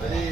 అది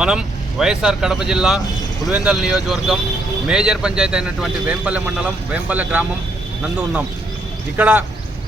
మనం వైఎస్ఆర్ కడప జిల్లా పులివెందల నియోజకవర్గం మేజర్ పంచాయతీ అయినటువంటి వేంపల్లె మండలం వేంపల్లె గ్రామం నందు ఉన్నాం. ఇక్కడ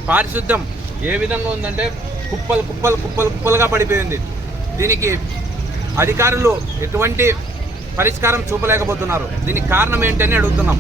పారిశుద్ధ్యం ఏ విధంగా ఉందంటే కుప్పలు కుప్పలు కుప్పలు కుప్పలుగా పడిపోయింది. దీనికి అధికారులు ఎటువంటి పరిష్కారం చూపలేకపోతున్నారు. దీనికి కారణం ఏంటని అడుగుతున్నాం.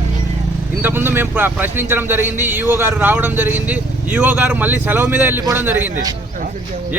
ఇంతకుముందు మేము ప్ర- ప్రశ్నించడం జరిగింది ఈఓ గారు రావడం జరిగింది ఈఓ గారు మళ్ళీ సెలవు మీద వెళ్ళిపోవడం జరిగింది.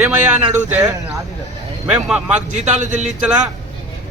ఏమయ్యా అని అడిగితే మేము మా- మాకు జీతాలు చెల్లించలా.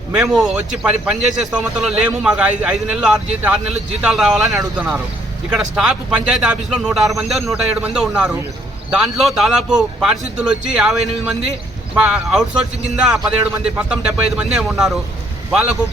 మేము వచ్చి పని పనిచేసే స్తోమతలో లేము. మాకు ఐదు ఐదు నెలలు ఆరు జీత ఆరు నెలలు జీతాలు రావాలని అడుగుతున్నారు. ఇక్కడ స్టాఫ్ పంచాయతీ ఆఫీస్లో నూట ఆరు మంది నూట ఏడు మంది ఉన్నారు. దాంట్లో దాదాపు పారిశుద్ధులు వచ్చి యాభై ఎనిమిది మంది మా అవుట్ సోర్సింగ్ కింద పదిహేడు మంది మొత్తం డెబ్బై ఐదు మంది ఉన్నారు. వాళ్ళకు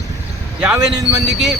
యాభై ఎనిమిది మందికి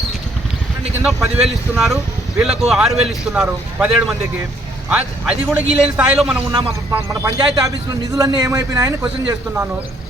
మంది కింద పదివేలు ఇస్తున్నారు. వీళ్ళకు ఆరు వేలు ఇస్తున్నారు పదిహేడు మందికి. అది- అది కూడా గీలేని స్థాయిలో మనం ఉన్నాం. మన- మన పంచాయతీ ఆఫీసులో నిధులన్నీ ఏమైపోయినాయని క్వశ్చన్ చేస్తున్నాను.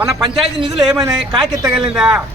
మన పంచాయతీ నిధులు ఏమైనాయి కాకెత్తగలిందా?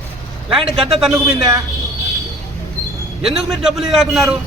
లేదంటే గద్ద తన్నుకుపోయిందా? ఎందుకు మీరు డబ్బులు ఇదాకున్నారు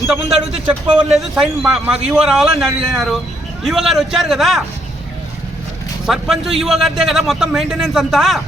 ఇంతకుముందు అడిగితే చెక్ పవర్ లేదు సైన్ మా- మాకు ఈవో రావాలని అడిగినారు ఈవో గారు వచ్చారు కదా? సర్పంచ్ ఈవో గారిదే కదా మొత్తం మెయింటెనెన్స్ అంతా?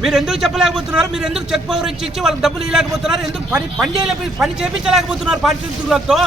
మీరు ఎందుకు చెప్పలేకపోతున్నారు? మీరు ఎందుకు చెక్ పవర్ ఇచ్చి ఇచ్చి వాళ్ళకి డబ్బులు ఇవ్వలేకపోతున్నారు? ఎందుకు పని పని చేయలేక పని చేపించలేకపోతున్నారు పారిశుద్ధులతో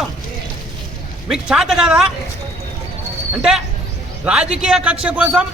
మీకు చేత కాదా? అంటే రాజకీయ కక్ష కోసం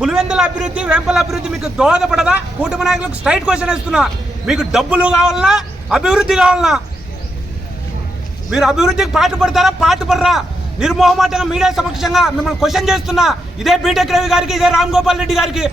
పులివెందుల అభివృద్ధి వెంపల అభివృద్ధి మీకు దోహదపడదా? కూటమి నాయకులకు స్ట్రైట్ క్వశ్చన్ ఇస్తున్నా మీకు డబ్బులు కావాలన్నా అభివృద్ధి కావాలన్నా. మీరు అభివృద్ధికి పాటుపడతారా పాటుపడరా నిర్మోహమాటంగా మీడియా సమక్షంగా మిమ్మల్ని క్వశ్చన్ చేస్తున్నా. ఇదే బీటెక్ రవి గారికి ఇదే రామ్ గోపాల్ రెడ్డి గారికి.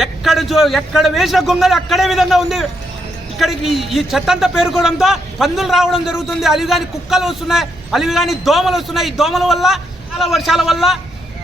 ఎక్కడ చూ- ఎక్కడ వేసిన గొంగలు అక్కడే విధంగా ఉంది. ఇక్కడికి ఈ- చెత్తంతా చెత్త అంతా పేరుకోవడంతో పందులు రావడం జరుగుతుంది. అలివిగాని కుక్కలు వస్తున్నాయి. అలివిగాని దోమలు వస్తున్నాయి. ఈ దోమల వల్ల చాలా వర్షాల వల్ల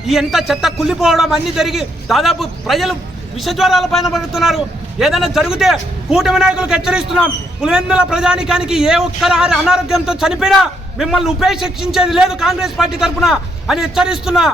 ఈ ఎంత చెత్త కుళ్ళిపోవడం అన్ని జరిగి దాదాపు ప్రజలు విషజ్వరాల పైన పడుతున్నారు. ఏదైనా జరిగితే కూటమి నాయకులకు హెచ్చరిస్తున్నాం. పులివెందుల ప్రజానికానికి ఏ ఒక్కరు అనారోగ్యంతో చనిపోయినా మిమ్మల్ని ఉపేక్షించేది లేదు కాంగ్రెస్ పార్టీ తరఫున అని హెచ్చరిస్తున్నా.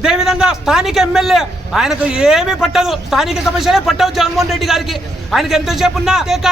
ఇదే విధంగా స్థానిక ఎమ్మెల్యే ఆయనకు ఏమీ పట్టదు. స్థానిక సమస్యలే పట్టవు జగన్మోహన్ రెడ్డి గారికి. ఆయనకు ఎంతసేపు ఉన్నా లేక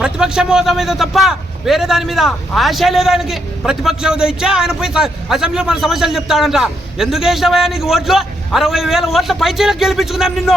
ప్రతిపక్ష హోదా మీద తప్ప వేరే దాని మీద ఆశ లేదు ఆయనకి ప్రతిపక్ష హోదా ఇచ్చే ఆయన పోయి అసెంబ్లీలో మన సమస్యలు చెప్తాడంట. ఎందుకు వేసినవయ్యా నీకు ఓట్లు? అరవై వేల ఓట్ల పైచీలకు గెలిపించుకున్నాం నిన్ను.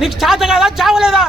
నీకు చేత కదా చావలేదా?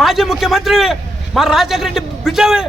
మాజీ ముఖ్యమంత్రివి మా రాజశేఖర రెడ్డి బిడ్డవి.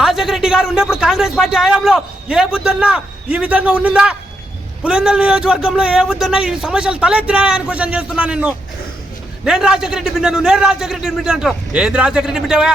రాజశేఖర రెడ్డి గారు ఉన్నప్పుడు కాంగ్రెస్ పార్టీ హయాంలో ఏ బుద్ధన్నా ఈ విధంగా ఉండిందా పులిందల నియోజకవర్గంలో ఏ బుద్ధన్నా ఈ సమస్యలు తలెత్తినాయా అని క్వశ్చన్ చేస్తున్నా నిన్ను. నేను రాజశేఖర రెడ్డి బిడ్డను నేను రాజశేఖర రెడ్డి బిడ్డ అంటారు ఏది రాజశేఖర రెడ్డి బిడ్డవా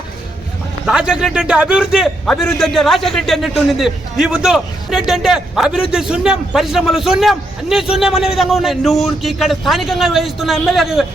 రాజశేఖర రెడ్డి అంటే అభివృద్ధి అభివృద్ధి అంటే రాజశేఖర రెడ్డి అన్నట్టు ఉంది ఈ బుద్ధు రెడ్డి అంటే అభివృద్ధి శూన్యం పరిశ్రమలు శూన్యం అన్ని శూన్యం అనే విధంగా ఉన్నాయి. నువ్వు ఇక్కడ స్థానికంగా వేయిస్తున్న ఎమ్మెల్యే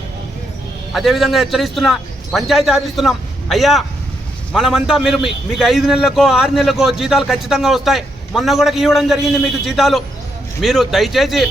అదేవిధంగా హెచ్చరిస్తున్నా పంచాయతీ ఆదిస్తున్నాం అయ్యా మనమంతా మీరు మీకు ఐదు నెలలకో ఆరు నెలలకో జీతాలు ఖచ్చితంగా వస్తాయి. మొన్న కూడా ఇవ్వడం జరిగింది మీకు జీతాలు. మీరు దయచేసి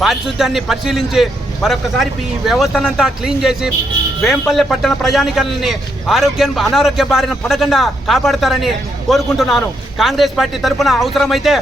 పారిశుద్ధ్యాన్ని పరిశీలించి మరొకసారి ఈ వ్యవస్థనంతా క్లీన్ చేసి వేంపల్లె పట్టణ ప్రజానికల్ని ఆరోగ్యం అనారోగ్య బారిన పడకుండా కాపాడతారని కోరుకుంటున్నాను. కాంగ్రెస్ పార్టీ తరపున అవసరమైతే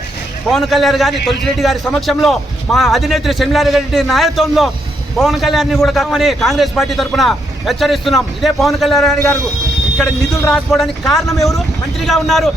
పవన్ కళ్యాణ్ గారి తులసిరెడ్డి గారి సమక్షంలో మా అధినేత్రి రెడ్డి నాయకత్వంలో పవన్ కళ్యాణ్ని కూడా కామని కాంగ్రెస్ పార్టీ తరఫున హెచ్చరిస్తున్నాం. ఇదే పవన్ కళ్యాణ్ గారు ఇక్కడ నిధులు రాకపోవడానికి కారణం ఎవరు? మంత్రిగా ఉన్నారు.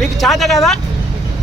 మీకు చేత కదా?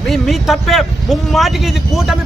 మీ మీ తప్పే. ముమ్మాటికి ఇది కూటమి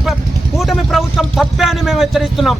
కూటమి ప్రభుత్వం తప్పే అని మేము హెచ్చరిస్తున్నాం.